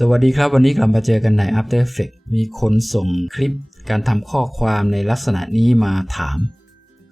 สวัสดีครับวันนี้กลับมาเจอกันใน After Effects มีคนส่งคลิปการทำข้อความในลักษณะนี้มาถาม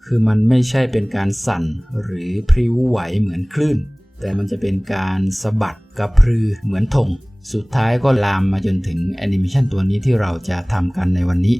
คือมันไม่ใช่เป็นการสั่นหรือพริ้วไหวเหมือนคลื่น แต่มันจะเป็นการสะบัดกระพรือเหมือนธงสุดท้ายก็ลามมาจนถึงแอนิเมชันตัวนี้ที่เราจะทำกันในวันนี้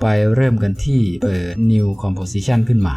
ไปเริ่มกันที่เปิด New Composition ขึ้นมา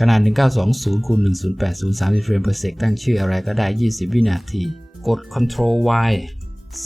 ขนาด 1920คูณ1080 30 เฟรม per sec ตั้งชื่ออะไรก็ได้ 20 วินาที กด Ctrl Y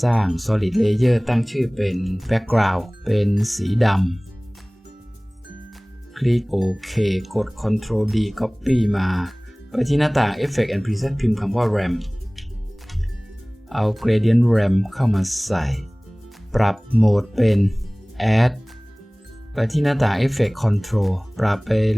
สร้าง Solid Layer ตั้งชื่อเป็น Background เป็นสีดำ คลิกโอเคกด Ctrl D Copy มา ไปที่หน้าต่าง Effect and Preset พิมพ์คำว่า RAM เอา Gradient RAM เข้ามาใส่ ปรับโหมดเป็น Add ไปที่หน้าต่าง Effect Control ปรับเป็น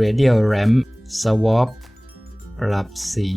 Radial Ramp Swap ปรับสี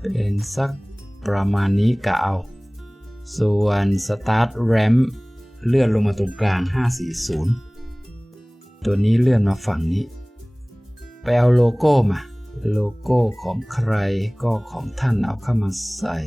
เป็นสัก ประมาณนี้กะเอา ส่วน Start Ramp เลื่อนลงมาตรงกลาง 540 ตัวนี้เลื่อนมาฝั่งนี้ ไปเอาโลโก้มา โลโก้ของใครก็ของท่านเอาเข้ามาใส่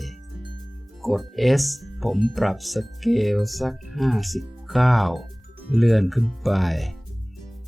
กด S ผมปรับสเกลสัก 59 เลื่อนขึ้นไป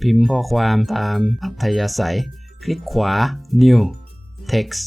พิมพ์ข้อความตามอัธยาศัย คลิกขวา New Text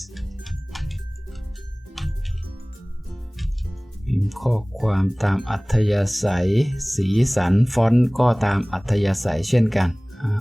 พิมพ์ข้อความตามอัธยาศัย สีสันฟอนต์ก็ตามอัธยาศัยเช่นกันเอา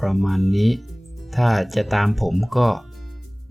ประมาณนี้ ถ้าจะตามผมก็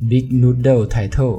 Big Noodle Title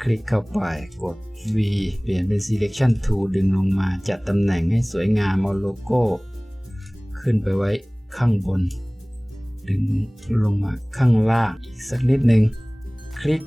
คลิกเข้าไปกด V เปลี่ยนเป็น Selection Tool ดึงลงมาจัดตำแหน่งให้สวยงามเอาโลโก้ ขึ้นไปไว้ข้างบน ดึงลงมาข้างล่างอีกสักนิดหนึ่ง คลิก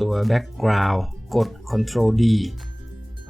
ตัว Background กด Ctrl D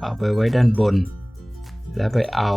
เอาไปไว้ด้านบน แล้วไปเอา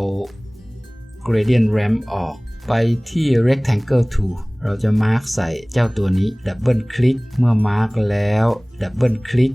Gradient Ramp ออก ไปที่ Rectangle Tool เราจะมาร์กใส่เจ้าตัวนี้ดับเบิลคลิกเมื่อมาร์กแล้วดับเบิลคลิก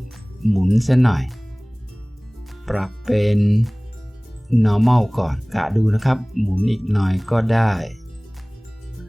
หมุนซะหน่อย ปรับเป็น normal ก่อนกะดูนะครับ หมุนอีกหน่อยก็ได้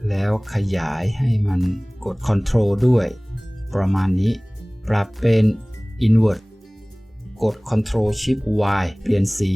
แล้วขยายให้มันกด control ด้วย ประมาณนี้ ปรับเป็น invert กด Ctrl Shift Y เปลี่ยนสี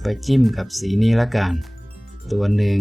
ไปจิ้มกับสีนี้ละกัน ตัวหนึ่ง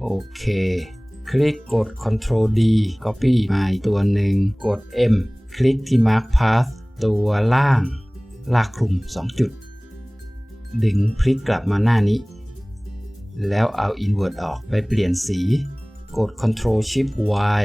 โอเค คลิกกด Ctrl D Copy มาอีกตัวหนึ่งกด M คลิกที่ Mark Path ตัวล่าง ลากคลุม 2 จุด ดึงพลิกกลับมาหน้านี้ แล้วเอา Invert ออกไปเปลี่ยนสี กด Ctrl Shift Y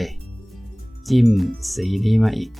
จิ้มสีนี้มาอีก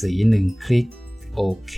สีหนึ่งคลิก โอเค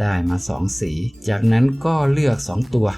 ได้มา 2 สี จากนั้นก็เลือก 2 ตัว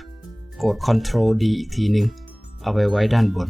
กด Ctrl D อีกทีหนึง เอาไปไว้ด้านบน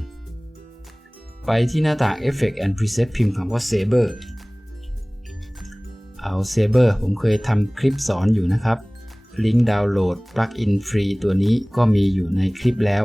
ไปที่หน้าต่าง Effect and Preset พิมพ์คำว่า Saber เอา Saber ผมเคยทำคลิปสอนอยู่นะครับ ลิงก์ดาวน์โหลดปลั๊กอินฟรีตัวนี้ก็มีอยู่ในคลิปแล้ว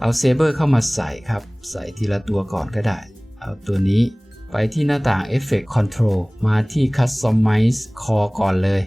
เอา Saber เข้ามาใส่ครับ ใส่ทีละตัวก่อนก็ได้ เอาตัวนี้ ไปที่หน้าต่าง Effect Control มาที่ Customize Core ก่อนเลย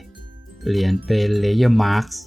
เปลี่ยนเป็น Layer Marks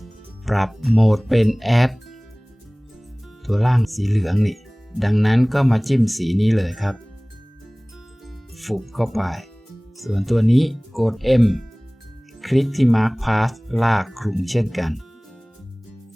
ปรับโหมดเป็น Add ตัวล่างสีเหลืองนี่ ดังนั้นก็มาจิ้มสีนี้เลยครับ ฟุบเข้าไป ส่วนตัวนี้กด M คลิกที่ Mark Path ลากคลุมเช่นกัน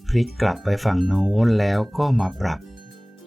พลิกกลับไปฝั่งโน้นแล้วก็มาปรับ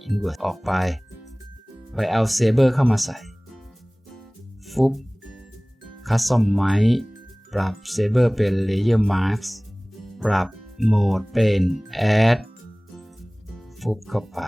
Invert ออกไป ไปเอา Saber เข้ามาใส่ ฟุบ Custom ไมปรับ Saber เป็น Layer Marks ปรับโหมดเป็น Add ฟุบเข้าไป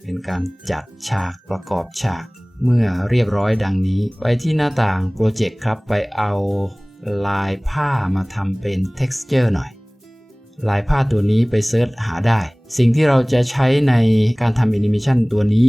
เป็นการจัดฉากประกอบฉาก เมื่อเรียบร้อยดังนี้ ไปที่หน้าต่างโปรเจกต์ครับไปเอาลายผ้ามาทำเป็น texture หน่อยลายผ้าตัวนี้ไปเซิร์ชหาได้ สิ่งที่เราจะใช้ในการทำแอนิเมชันตัวนี้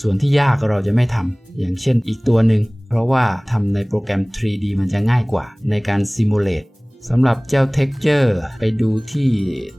ส่วนที่ยากเราจะไม่ทำอย่างเช่นอีกตัวหนึ่ง เพราะว่าทำในโปรแกรม 3D มันจะง่ายกว่าในการ simulate สำหรับเจ้า texture ไปดูที่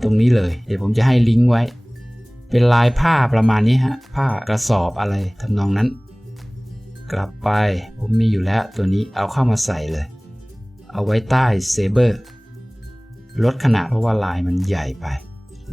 ตรงนี้เลย เดี๋ยวผมจะให้ลิงก์ไว้ เป็นลายผ้าประมาณนี้ฮะ ผ้ากระสอบอะไรทำนองนั้น กลับไปผมมีอยู่แล้วตัวนี้เอาเข้ามาใส่เลย เอาไว้ใต้เซเบอร์ลดขนาดเพราะว่าลายมันใหญ่ไป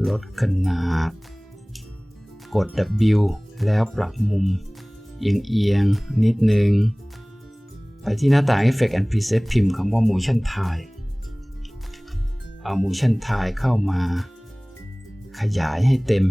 ลดขนาด กด W แล้วปรับมุมเอียงๆนิดนึง ไปที่หน้าต่าง Effect and Preset พิมพ์คำว่า Motion Type เอา motion tile เข้ามา ขยายให้เต็ม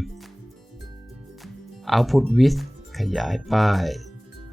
output width ขยายป้าย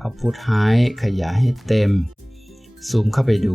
output height ขยายให้เต็ม ซูมเข้าไปดู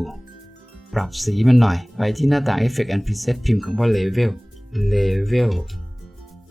ปรับสีมันหน่อย ไปที่หน้าต่าง Effect and Preset พิมพ์คำว่า Level Level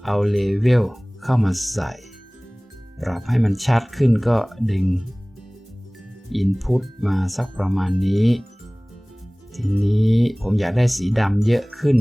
เอา Level เข้ามาใส่ ปรับให้มันชัดขึ้นก็ดึง Input มาสักประมาณนี้ ทีนี้ผมอยากได้สีดำเยอะขึ้น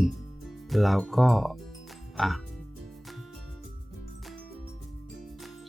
เราก็อะ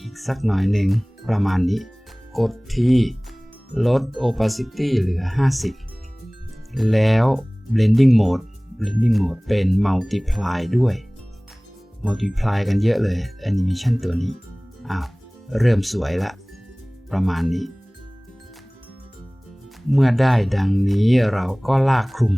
อีกสักหน่อยหนึ่งประมาณนี้ กดที่ลด opacity เหลือ 50 แล้ว blending mode blending mode เป็น multiply ด้วย multiply กันเยอะเลย animation ตัวนี้ อ้าว เริ่มสวยละ ประมาณนี้ เมื่อได้ดังนี้เราก็ลากคลุม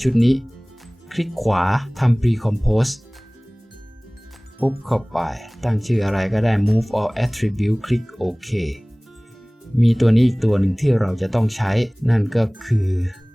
ชุดนี้ คลิกขวาทำ pre-compose ปุ๊บเข้าไป ตั้งชื่ออะไรก็ได้ move all attribute คลิกโอเคมีตัวนี้อีกตัวหนึ่งที่เราจะต้องใช้ นั่นก็คือ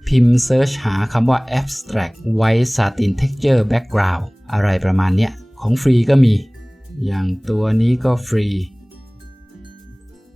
พิมพ์ search หาคำว่า abstract white satin texture background อะไรประมาณเนี้ย ของฟรีก็มี อย่างตัวนี้ก็ฟรี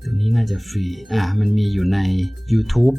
ตัวนี้น่าจะฟรี อะ มันมีอยู่ใน YouTube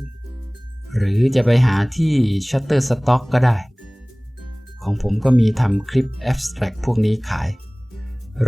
หรือจะไปหาที่ Shutterstock ก็ได้ ของผมก็มีทำคลิป abstract พวกนี้ขาย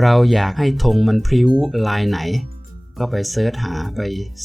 เราอยากให้ธงมันพริ้วลายไหน ก็ไปเซิร์ชหาไป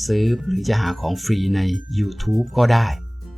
ซื้อหรือจะหาของฟรีใน YouTube ก็ได้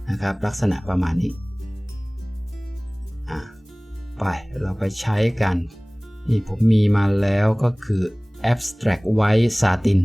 นะครับ ลักษณะประมาณนี้ อะ ไปเราไปใช้กัน นี่ผมมีมาแล้วก็คือ abstract white satin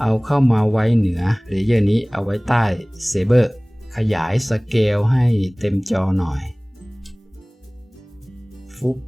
เอาเข้ามาไว้เหนือเลเยอร์นี้เอาไว้ใต้ saber ขยายสเกลให้เต็มจอหน่อย ฟุบ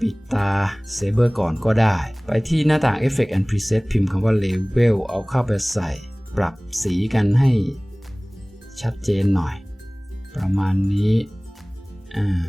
ปิดตา saber ก่อนก็ได้ ไปที่หน้าต่าง Effect and Preset พิมพ์คำว่า Level เอาเข้าไปใส่ ปรับสีกันให้ชัดเจนหน่อย ประมาณนี้ อ่า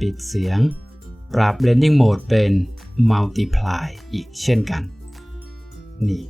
ปิดเสียง ปรับ blending mode เป็น multiply อีกเช่นกัน นี่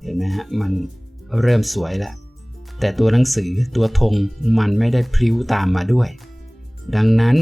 เห็นไหมฮะ มันเริ่มสวยแล้ว แต่ตัวหนังสือตัวธงมันไม่ได้พลิ้วตามมาด้วย ดังนั้น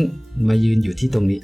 มายืนอยู่ที่ตรงนี้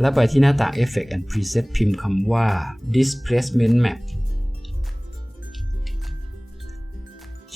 แล้วไปที่หน้าต่าง Effect and Preset พิมพ์คำว่า Displacement Map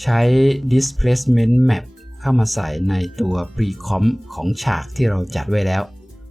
ใช้ Displacement Map เข้ามาใส่ในตัว Precomp ของฉากที่เราจัดไว้แล้ว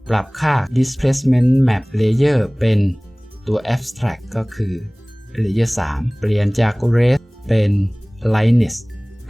ปรับค่า displacement map layer เป็นตัว abstract ก็คือ layer 3 เปลี่ยนจาก red เป็น lightness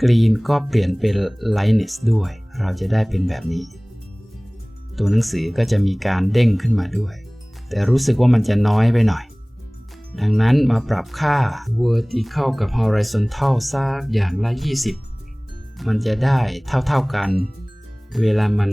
green ก็เปลี่ยนเป็น lightness ด้วย เราจะได้เป็นแบบนี้ ตัวหนังสือก็จะมีการเด้งขึ้นมาด้วย แต่รู้สึกว่ามันจะน้อยไปหน่อยดังนั้นมาปรับค่า vertical กับ horizontal สักอย่างละ 20 มันจะได้เท่าๆกัน เวลามัน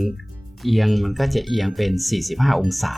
เอียงมันก็จะเอียงเป็น 45 องศา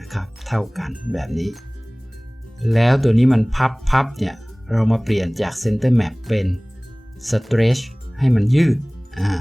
นะครับเท่ากันแบบนี้ แล้วตัวนี้มันพับพับเนี่ยเรามาเปลี่ยนจาก center map เป็น stretch ให้มันยืดอ่า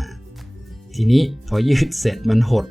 ทีนี้พอยืดเสร็จมันหด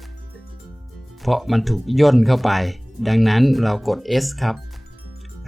เพราะมันถูกย่นเข้าไป ดังนั้นเรากด S ครับ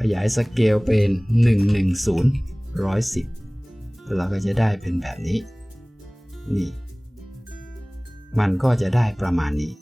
ขยายสเกลเป็น 110 110 เราก็จะได้เป็นแบบนี้ นี่ มันก็จะได้ประมาณนี้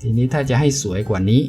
ทีนี้ถ้าจะให้สวยกว่านี้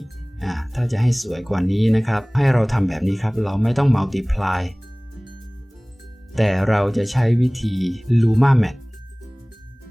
อ่าถ้าจะให้สวยกว่านี้นะครับ ให้เราทำแบบนี้ครับ เราไม่ต้อง multiply แต่เราจะใช้วิธี luma mat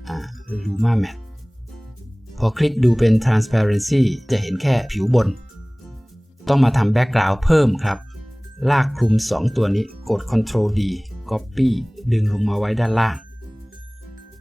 อ่า luma mat พอคลิกดูเป็น transparency จะเห็นแค่ผิวบน ต้องมาทำ background เพิ่มครับ ลากคลุม 2 ตัวนี้กด Ctrl D Copy ดึงลงมาไว้ด้านล่าง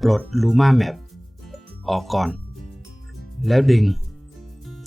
ปลด luma map ออกก่อน แล้วดึง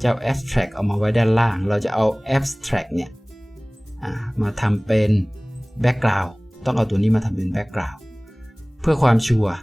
เจ้า abstract เอามาไว้ด้านล่าง เราจะเอา abstract เนี่ยมาทำเป็น background ต้องเอาตัวนี้มาทำเป็น background เพื่อความชัวร์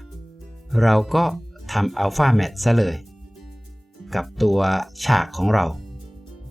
เราก็ทำ alpha mat ซะเลย กับตัวฉากของเรา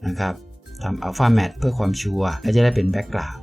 นะครับทำ alpha mat เพื่อความชัวร์ก็จะได้เป็น background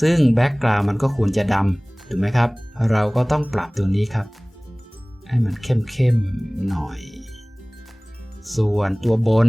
ซึ่ง background มันก็ควรจะดำถูกไหมครับ เราก็ต้องปรับตัวนี้ครับ ให้มันเข้มๆหน่อย ส่วนตัวบน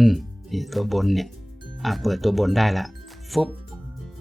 นี่ตัวบนเนี่ยอะเปิดตัวบนได้แล้วฟุบ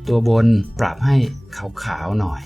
ตัวบนปรับให้ขาวๆหน่อย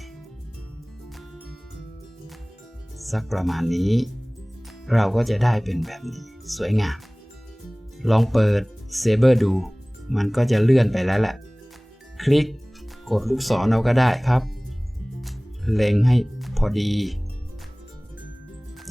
สักประมาณนี้ เราก็จะได้เป็นแบบนี้ สวยงาม ลองเปิดเซเบอร์ดู มันก็จะเลื่อนไปแล้วแหละ คลิกกดลูกศรเอาก็ได้ครับ เล็งให้พอดี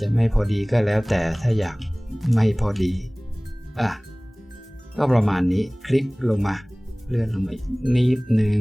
จะไม่พอดีก็แล้วแต่ถ้าอยากไม่พอดีอะก็ประมาณนี้คลิกลงมาเลื่อนลงมาอีกนิดหนึ่ง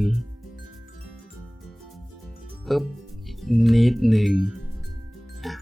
ปึ๊บนิดหนึ่งอะ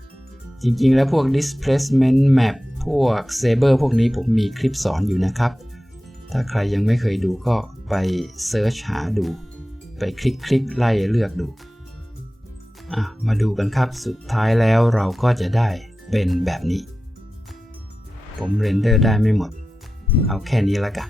จริงๆ แล้วพวก displacement map พวก saber พวกนี้ผมมีคลิปสอนอยู่นะครับ ถ้าใครยังไม่เคยดูก็ไปเซิร์ชหาดู ไปคลิกคลิกไล่เลือกดู มาดูกันครับ สุดท้ายแล้วเราก็จะได้เป็นแบบนี้ ผมเรนเดอร์ได้ไม่หมด เอาแค่นี้ละกัน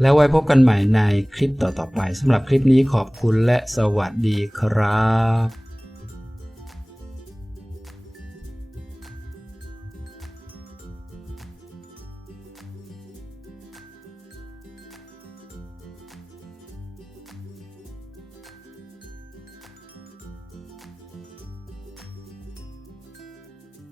แล้วไว้พบกันใหม่ในคลิปต่อๆไปสำหรับคลิปนี้ขอบคุณและสวัสดีครับ